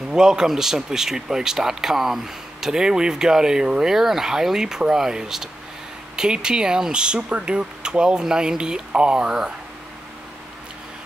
Welcome to SimplyStreetBikes.com. Today we've got a rare and highly prized KTM Super Duke 1290R.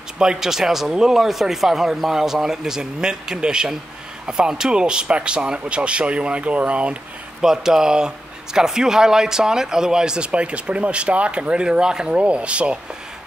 This bike just has a little under 3,500 miles on it and is in mint condition. I found two little specs on it, which I'll show you when I go around. But uh, it's got a few highlights on it. Otherwise, this bike is pretty much stock and ready to rock and roll. So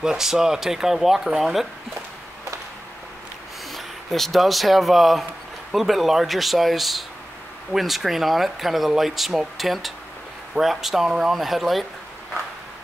let's uh, take our walk around it. This does have a little bit larger size windscreen on it, kind of the light smoke tint wraps down around the headlight.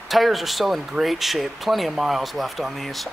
Tires are still in great shape, plenty of miles left on these.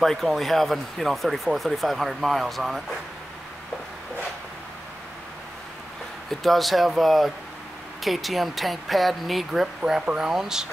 Bike only having, you know, 34, 3,500 miles on it. It does have a KTM tank pad knee grip wraparounds.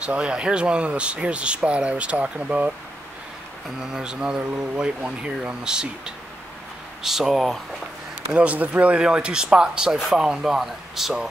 So yeah, here's one of the, here's the spot I was talking about. And then there's another little white one here on the seat. So, and those are the, really the only two spots I've found on it. So,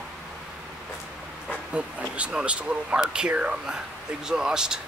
I just noticed a little mark here on the exhaust.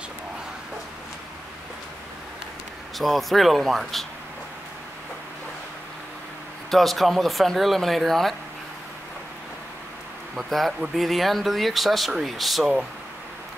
So, so three little marks. It does come with a fender eliminator on it. But that would be the end of the accessories. So,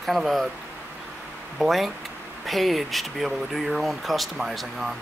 kind of a blank page to be able to do your own customizing on.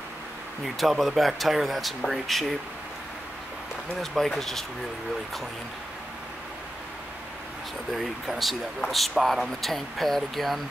And you can tell by the back tire that's in great shape. I mean, this bike is just really, really clean. So there you can kind of see that little spot on the tank pad again.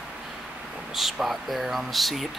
Little spot there on the seat.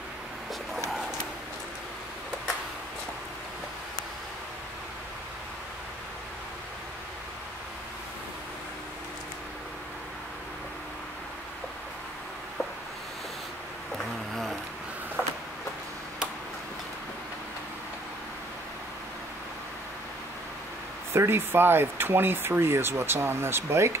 3523 is what's on this bike.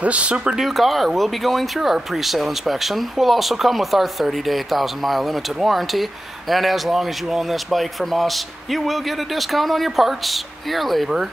'This Super Duke R will be going through our pre-sale inspection. Will also come with our 30-day 1,000-mile limited warranty. And as long as you own this bike from us, you will get a discount on your parts, your labor,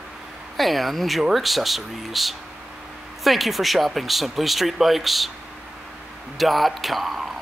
and your accessories. Thank you for shopping SimplyStreetBikes.com.